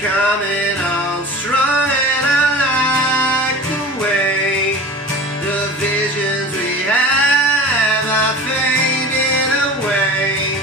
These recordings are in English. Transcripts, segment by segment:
Coming on strong and I like the way the visions we have are fading away.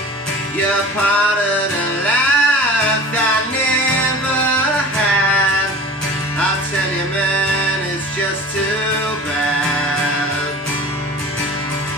You're part of the life I never had. I tell you, man, it's just too bad.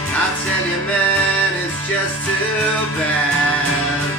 I tell you, man, it's just too bad.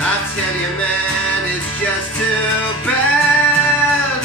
I tell you, man, it's just too bad.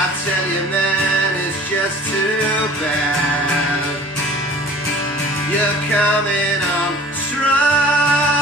I tell you, man, it's just too bad. You're coming on strong.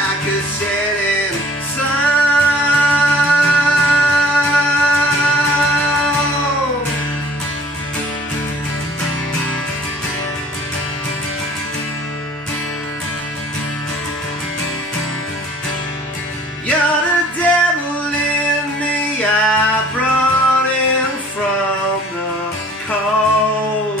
I brought in from the cold.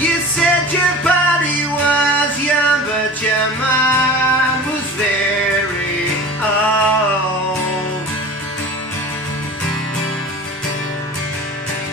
You said your body was young, but your mind was very old.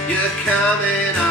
You're coming on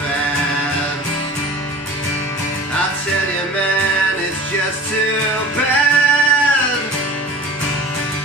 bad. I tell you, man, it's just too bad.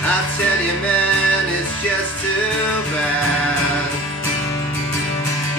I tell you, man, it's just too bad.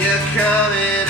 You're coming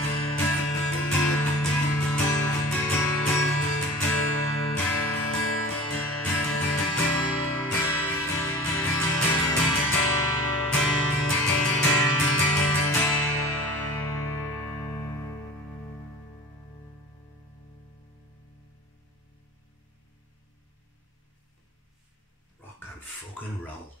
fucking roll.